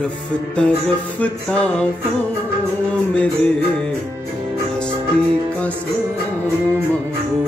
रफ्ता रफ्ता वो मेरे हस्ती का सामा हो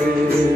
गए।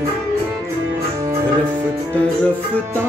रफ्ता रफ्ता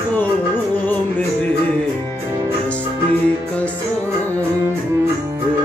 वो मेरे हस्ती का सामा हो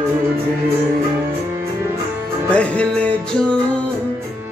गए। पहले जा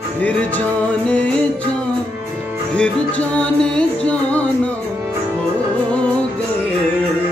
फिर जाने जा फिर जाने जाना गए।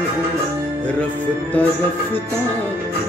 रफ्ता रफ्ता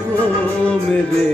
वो मेरे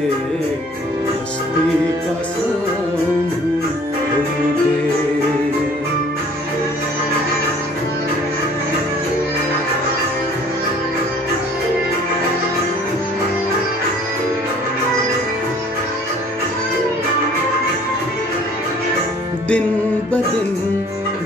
दिन ब दिन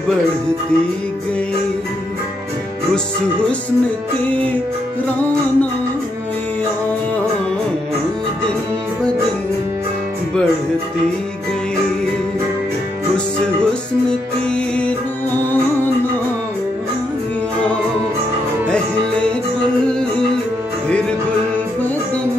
बढ़ती गई। उस हुस्न की रानाया दिन ब दिन बढ़ती गई। उस हुस्न की रानाया पहले गुल, फिर गुल बदन,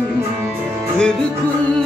फिर गुल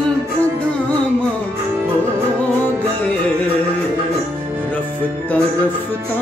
रफ्ता रफ्ता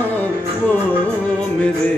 वो मेरे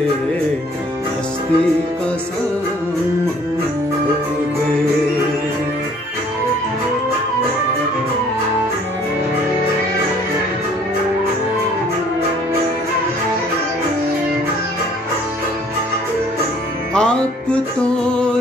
हस्ती का सामा आप तो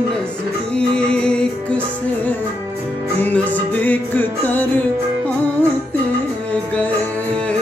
नज़दीक से नज़दीक तर आते गए।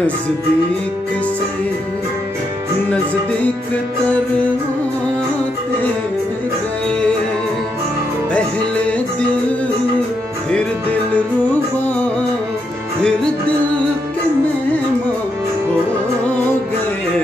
नज़दीक से नज़दीक तर आते गए। पहले दिल, फिर दिल रुबा, फिर दिल के मेहमान हो गए।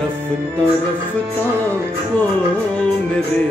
रफ्ता रफ्ता वो मेरे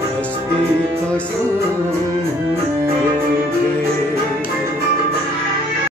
हस्ती का सा